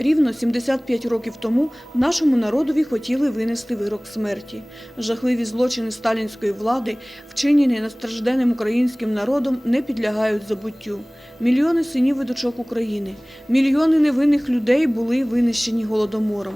Рівно 75 років тому нашому народові хотіли винести вирок смерті. Жахливі злочини сталінської влади, вчинені настражденим українським народом, не підлягають забуттю. Мільйони синів і дочок України, мільйони невинних людей були винищені голодомором.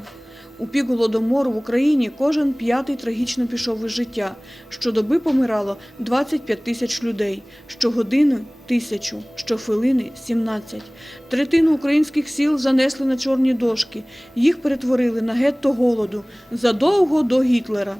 У пік голодомору в Україні кожен п'ятий трагічно пішов із життя. Щодоби помирало 25 тисяч людей, щогодини – тисячу, щохвилини – 17. Третину українських сіл занесли на чорні дошки. Їх перетворили на гетто голоду задовго до Гітлера.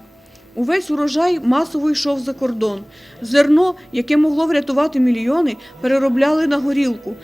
Увесь урожай масово йшов за кордон. Зерно, яке могло врятувати мільйони, переробляли на горілку.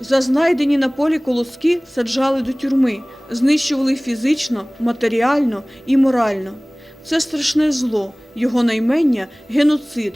За знайдені на полі колоски саджали до тюрми, знищували фізично, матеріально і морально. Це страшне зло, його наймення – геноцид,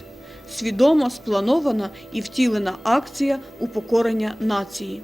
свідома спланована і втілена акція упокорення нації.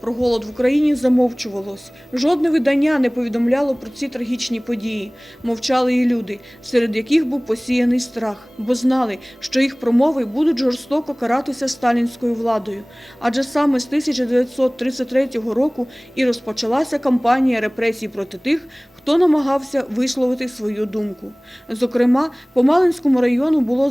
Про голод в Україні замовчувалось. Жодне видання не повідомляло про ці трагічні події. Мовчали і люди, серед яких був посіяний страх, бо знали, що їх промови будуть жорстоко каратися сталінською владою. Адже саме з 1933 року і розпочалася кампанія репресій проти тих, хто намагався висловити свою думку. Зокрема, по Малинському району було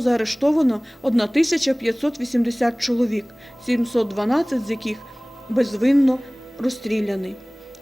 заарештовано 1580 чоловік, 712 з яких безвинно розстріляний.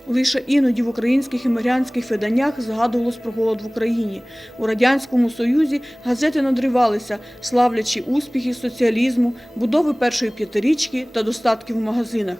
Лише іноді в українських і морянських виданнях згадувалось про голод в Україні. У Радянському Союзі газети надривалися, славлячи успіхи соціалізму, будови першої п'ятирічки та достатки в магазинах.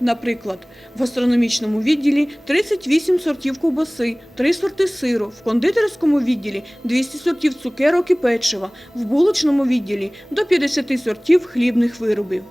Наприклад, в гастрономічному відділі 38 сортів ковбаси, 3 сорти сиру, в кондитерському відділі 200 сортів цукерок і печива, в булочному відділі до 50 сортів хлібних виробів.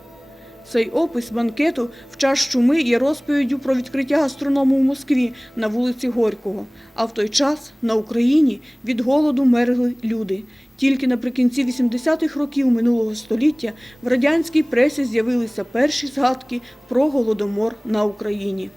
Цей опис банкету в час чуми є розповіддю про відкриття гастроному в Москві на вулиці Горького. А в той час на Україні від голоду мерли люди. Тільки наприкінці 80-х років минулого століття в радянській пресі з'явилися перші згадки про голодомор на Україні.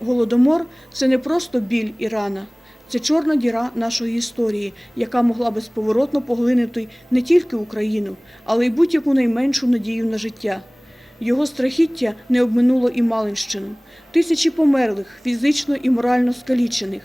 Голодомор це не просто біль і рана. Це чорна діра нашої історії, яка могла безповоротно поглинути не тільки Україну, але й будь-яку найменшу надію на життя. Його страхіття не обминуло і Малинщину. Тисячі померлих, фізично і морально скалічених.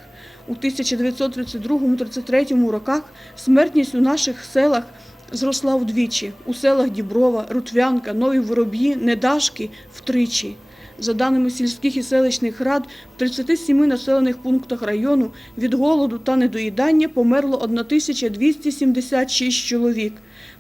У 1932-33 роках смертність у наших селах зросла вдвічі. У селах Діброва, Рутвянка, Нові Вороб'ї, Недашки – втричі. За даними сільських і селищних рад, в 37 населених пунктах району від голоду та недоїдання померло 1276 чоловік.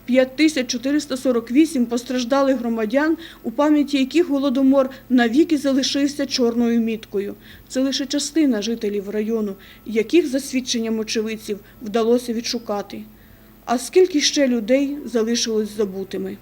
5448 постраждали громадян, у пам'яті яких голодомор навіки залишився чорною міткою. Це лише частина жителів району, яких, за свідченням очевидців, вдалося відшукати. А скільки ще людей залишилось забутими?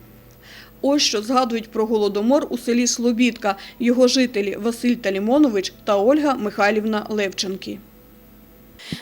Ось що згадують про голодомор у селі Слобідка його жителі Василь Талімонович та Ольга Михайлівна Левченки.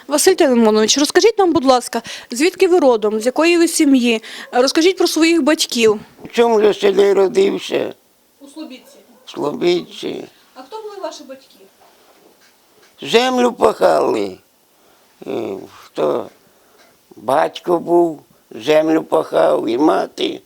Василь Талімонович, розкажіть нам, будь ласка, звідки ви родом, з якої ви сім'ї? Розкажіть про своїх батьків. В чому же селі родився? У Слобідці. В Слобідці. А хто були ваші батьки? Землю пахали. Е, Хто? Батько був, землю пахав, і мати,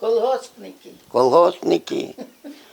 Колгоспники. колгоспники.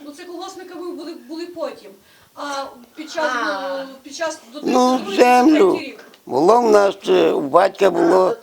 Ну, це колгосника ви були, були потім. А під час, А. під час до Ну, землю. Було в нас, е, у батька було були.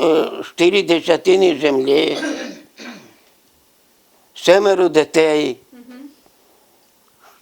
е, чотири десятини землі, семеро дітей,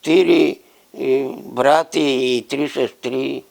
чотири е, брати і три сестри.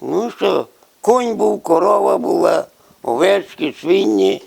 Ну що, конь був, корова була, овечки, свині.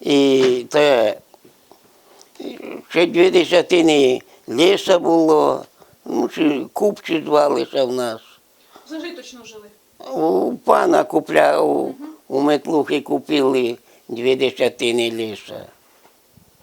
І те, ще дві десятини ліса було, ну, чи купчі звалися в нас. Зажиточно жили. У пана купляв, у метлухи купили дві десятини ліса.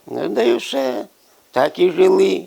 Ну, да і все. Так і жили.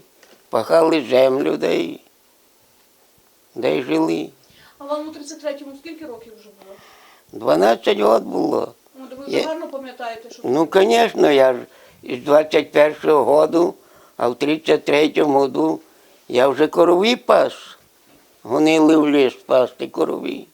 Пахали землю, да й, да й жили. А вам у 33-му скільки років вже було? 12 років було. Ну, ви Є. гарно пам'ятаєте, що Ну, звісно, я ж з 21-го року, а в 33-му году я вже корові пас. Гонили в ліс пасти корові.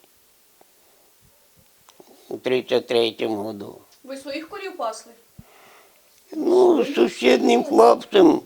У 33-му году. ви своїх корів пасли? Ну, з сусіднім хлопцем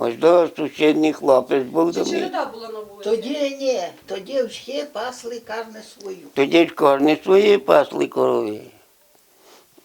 Ось до сусідній хлопець був до Чи мене. череда була на вулиці? Тоді ні, тоді всі пасли кожне свою. Тоді ж кожні свої пасли корови.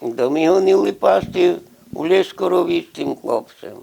До ми гонили пасти у ліс корові з тим хлопцем.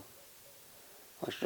Ось.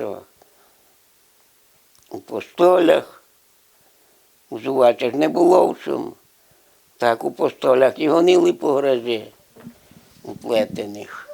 У постолях, взувачах не було в чому. Так у постолях і гонили по грозі уплетених.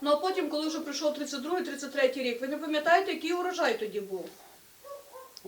Ну а потім, коли вже прийшов 32-33 рік, ви не пам'ятаєте, який урожай тоді був?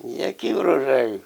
Який врожай?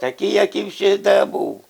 Такий, як і завжди був.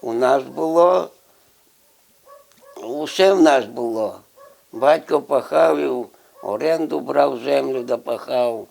У нас було, усе в нас було. Батько пахав і в оренду брав землю, да пахав.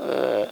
Е,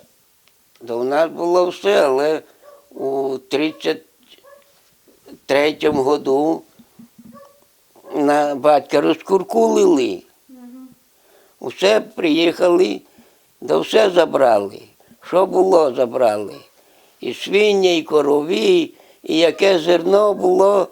да у нас було все, але у 33-му году на батька розкуркулили. Усе приїхали, да все забрали. Що було, забрали. І свині, і корові, і яке зерно було,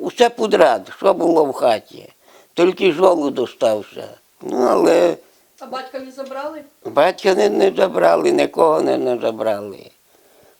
усе подряд, що було в хаті. Тільки жолуд остався. Ну, але А батька не забрали? батька не, не забрали, нікого не, не забрали.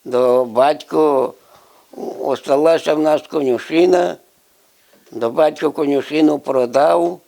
До батько осталася в нас конюшина, до батько конюшину продав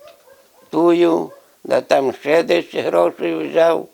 тую, да там ще десь гроші взяв,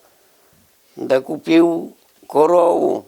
да купив корову.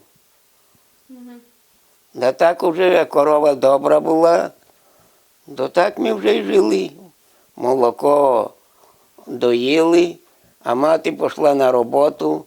Да так уже корова добра була, то так ми вже й жили. Молоко доїли, а мати пішла на роботу.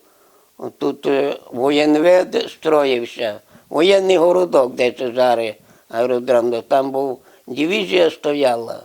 Тут е, воєнвед строївся, воєнний городок, де це зараз аеродром, там був дивізія стояла,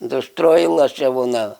достроїлася вона.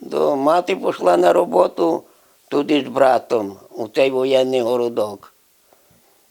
До мати пішла на роботу туди з братом, у цей воєнний городок.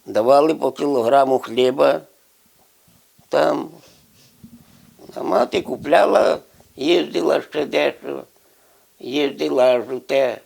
Давали по кілограму хліба там. А мати купляла, їздила ще дещо, їздила аж у те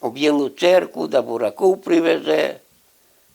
у Білу церкву, да бураку привезе,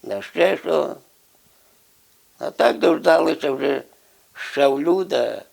да ще що. А так дождалися вже щавлю, да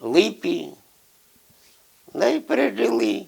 липі, да й пережили.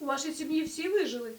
У вашій сім'ї всі вижили?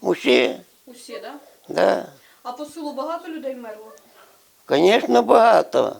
Усі, Усі, так? Да? да. А по селу багато людей вмерло? Звісно, багато.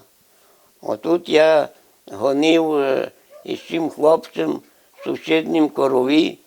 Отут я гонив е, із цим хлопцем сусіднім корові,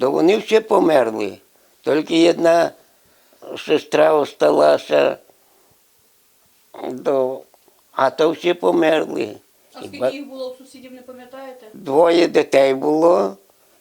то вони всі померли. Тільки одна сестра осталася, до... а то всі померли. А скільки їх було у сусідів, не пам'ятаєте? Двоє дітей було,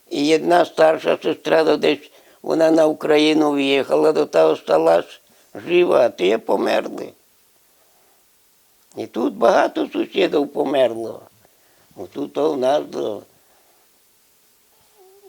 і одна старша сестра то десь вона на Україну виїхала, до та осталась жива, а ті померли. І тут багато сусідів померло. Тут у нас до,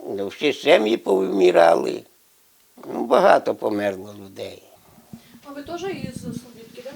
до всі сім'ї повмирали. Ну, багато померло людей. А ви теж із Слобідки, так?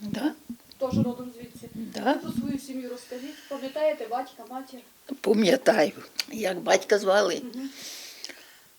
Да? Да? Теж родом звідси? Да. Про свою сім'ю розкажіть. Пам'ятаєте батька, матір? Пам'ятаю, як батька звали.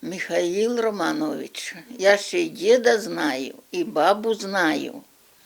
Михаїл Романович. Я ще й діда знаю, і бабу знаю.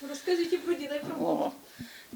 Розкажіть і про діда і про О, маму.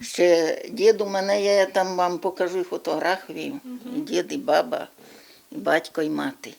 Ще дід у мене, є, я там вам покажу фотографію. І дід, і баба, і батько, і мати.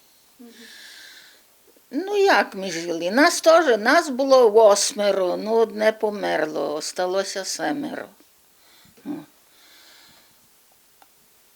Ну як ми жили? Нас теж, нас було восьмеро, ну одне померло, осталося семеро.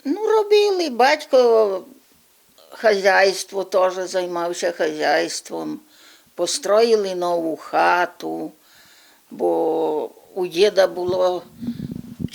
Ну, робили, батько хазяйство теж займався хазяйством. Построїли нову хату, бо у діда було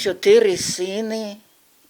чотири сини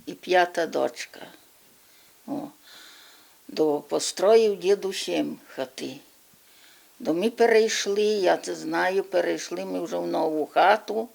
і п'ята дочка. О. До построїв діду сім хати. До ми перейшли, я це знаю, перейшли ми вже в нову хату.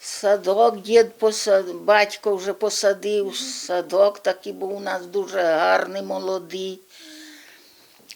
Садок дід посад... батько вже посадив, садок такий був у нас дуже гарний, молодий.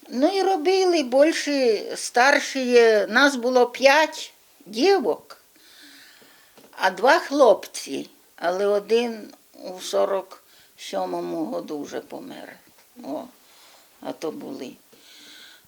Ну і робили більше старші, нас було п'ять дівок, а два хлопці, але один у 47-му году вже помер. О, а то були.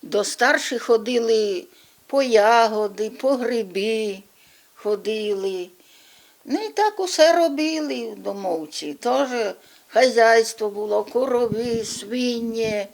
До старших ходили по ягоди, по гриби ходили. Ну і так усе робили домовці. Теж хазяйство було, корови, свині,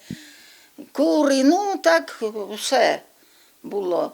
кури, ну так все було.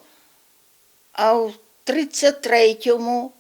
А в 33-му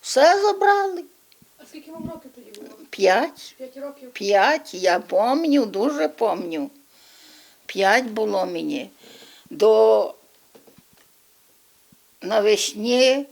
все забрали. А скільки вам років тоді було? П'ять. П'ять років. П'ять, я помню, дуже помню. П'ять було мені. До навесні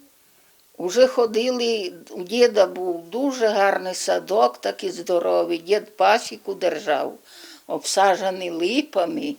вже ходили, у діда був дуже гарний садок, такий здоровий. Дід пасіку держав, обсаджений липами.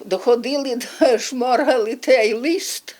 Доходили, до шморгали той лист,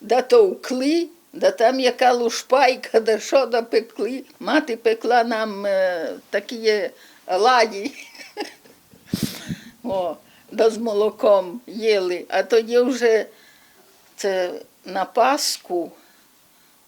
да товкли, да там яка лушпайка, да що да пекли. Мати пекла нам е, такі ладі. О, да з молоком їли. А тоді вже це на Пасху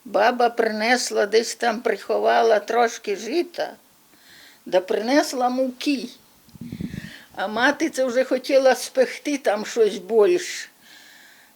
баба принесла, десь там приховала трошки жита, да принесла муки. А мати це вже хотіла спекти там щось більше.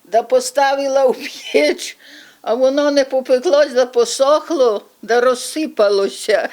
Да поставила у піч, а воно не попеклось, да посохло, да розсипалося.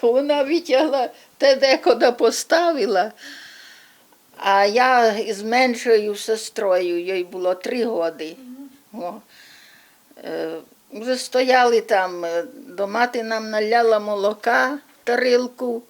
То вона витягла те декуди поставила. А я з меншою сестрою, їй було три роки. Е, Вже стояли там, е, до мати нам наляла молока тарилку,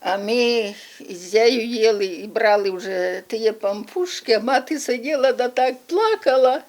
а ми з нею їли і брали вже ті пампушки, а мати сиділа да так плакала,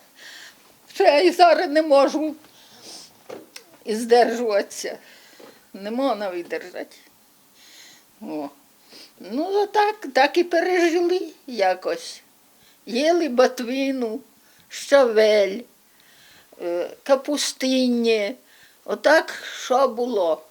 що я і зараз не можу і здержуватися. Не можна видержати. О. Ну, так, так і пережили якось. Їли батвину, щавель, е, капустинні. Отак, що було.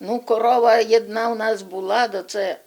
Ну, корова одна у нас була, то це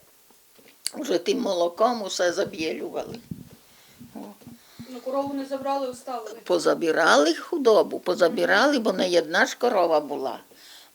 вже тим молоком усе заб'єлювали. Ну, корову не забрали, оставили. Позабирали худобу, позабирали, бо не одна ж корова була.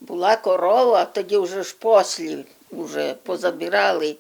Була корова, тоді вже ж послі вже позабирали,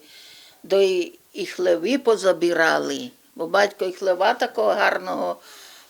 до і, і хлеви позабирали, бо батько і хлева такого гарного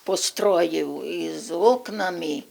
построїв із окнами.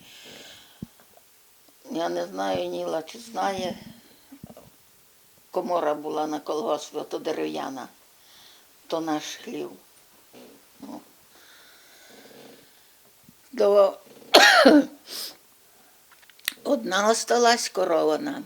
Я не знаю, Ніла, чи знає, комора була на колгоспі, то дерев'яна, то наш хлів. До... Одна осталась корова нам.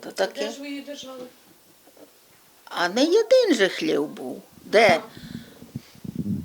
То Де ж ви її держали? А не один же хлів був. Де?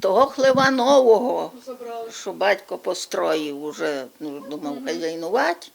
Того хлева нового, Забрали. що батько построїв, уже ну, думав хазяйнувати,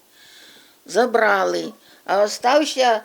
забрали. А остався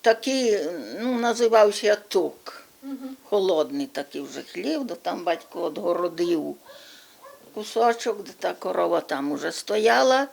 такий, ну, називався тук. Холодний такий вже хлів, де там батько отгородив кусочок, де та корова там уже стояла.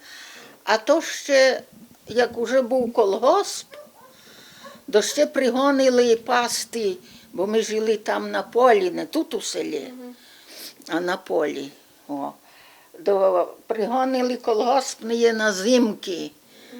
А то ще, як уже був колгосп, то ще пригонили пасти, бо ми жили там на полі, не тут у селі, а на полі. О. До, пригонили колгоспні назимки,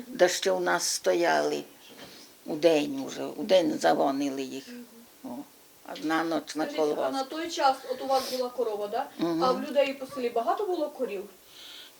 де ще у нас стояли у день уже, у день загонили їх. О. Одна ніч на Скажіть, а колгосп. на той час от у вас була корова, да? а в людей по селі багато було корів?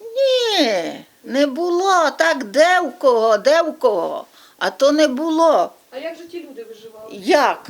Ні, не було. Так де в кого, де в кого. А то не було. А як же ті люди виживали? Як?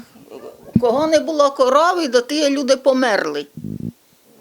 У кого не було корови, до ті люди померли.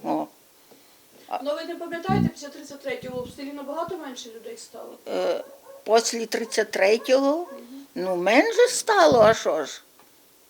О. Ну ви не пам'ятаєте, після 33-го в селі набагато менше людей стало? Е, Після 33-го, ну менше стало, а що ж?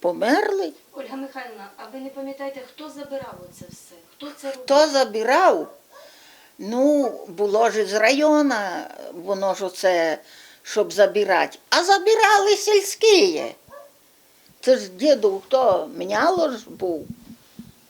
Померли. Ольга Михайлівна, а ви не пам'ятаєте, хто забирав оце все? Хто це робив? Хто забирав? Ну, було ж з району, воно ж оце, щоб забирати. А забирали сільські. Це ж діду хто? Мняло ж був.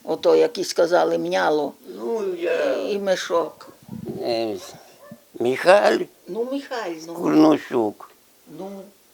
Ото, які сказали, мняло Ну, я і мешок. е, Михайль Ну, Михайль, ну, Курнощук. ну,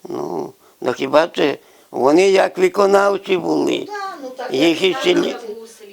Ну, ну хіба це вони як виконавці були. ну так Їх і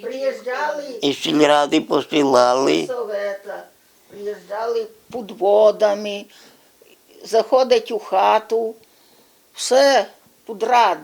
приїжджали І сільради посилали. приїжджали під водами, заходять у хату, все під рад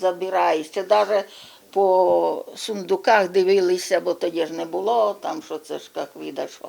забираєшся. Навіть по сундуках дивилися, бо тоді ж не було, там що це ж як вида, що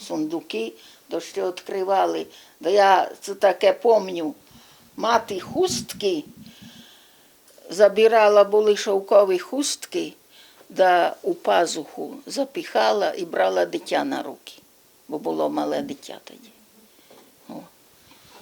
сундуки, то ще відкривали. Да я це таке помню. мати хустки, забирала були шовкові хустки, да у пазуху запіхала і брала дитя на руки, бо було мале дитя тоді. А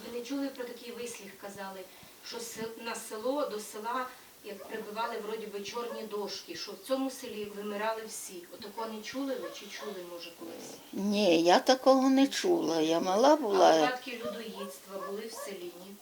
ви не чули про такий вислів, казали, що на село до села, як прибивали вроді би чорні дошки, що в цьому селі вимирали всі. Отако не чули ви чи чули, може, колись? Ні, я такого не чула. Я мала А була випадки людоїдства були в селі, ні?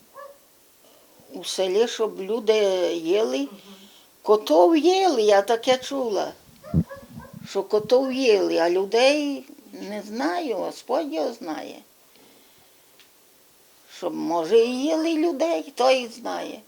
У селі, щоб люди їли. Котов їли, я таке чула. Що котов їли, а людей не знаю, Господь його знає. Щоб може і їли людей, хто їх знає.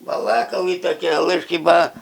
Балакали таке, але ж хіба,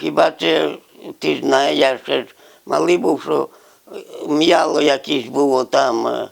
хіба це, ти знаєш, я ще малий був, що е, м'яло якесь було там.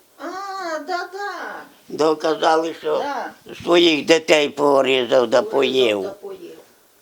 Доказали, що Да. своїх дітей порізав да поїв.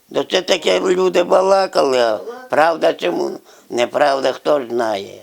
Да це таке люди балакали, а правда чому? Неправда, хто ж знає.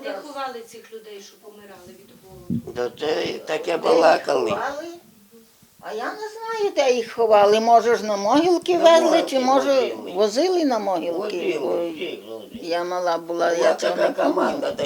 А де ховали цих людей, що помирали від голоду? Да це таке балакали. ховали? А я не знаю, де їх ховали. Може ж на могилки На везли, могилки чи може возили. возили на могилки? Возили. Я мала була, Була я така не команда, та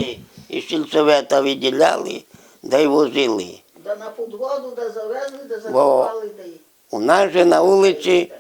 і сільсовета виділяли, да й возили. Да на подводу, да завезли, да Бо- закопали, да й. У нас же на вулиці,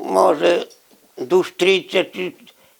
може, душ 30 чи-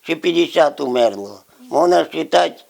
чи 50 умерло. Можна вважати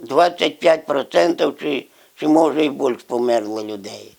25% чи, чи може і більше померло людей.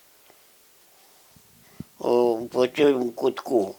О, по цьому кутку.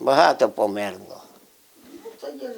Багато померло. Ну.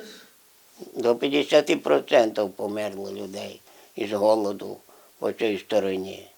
До 50% померло людей із голоду по цій стороні.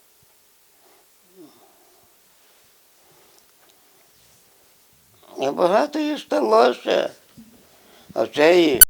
Небагато багато і сталося. оцеї.